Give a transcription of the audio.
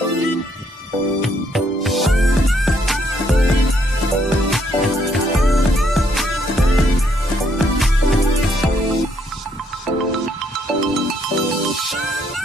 Thank Show.